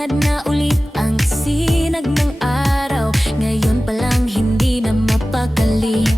Bungad na ulit ang sinag ng araw. Ngayon palang hindi na mapakali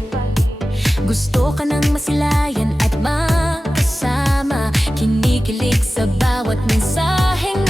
Gusto ka ng masilayan at makasama. Kinikilig sa bawat mensaheng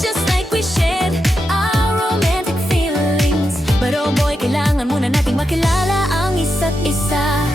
Just like we shared our romantic feelings. But oh boy, kailangan muna nating makilala ang isa't isa.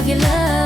love, your love.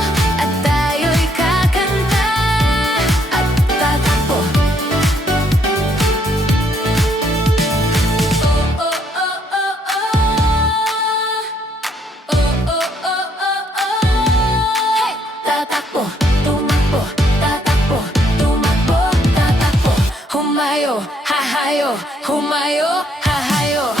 하하요 하하요 호마요 하하요.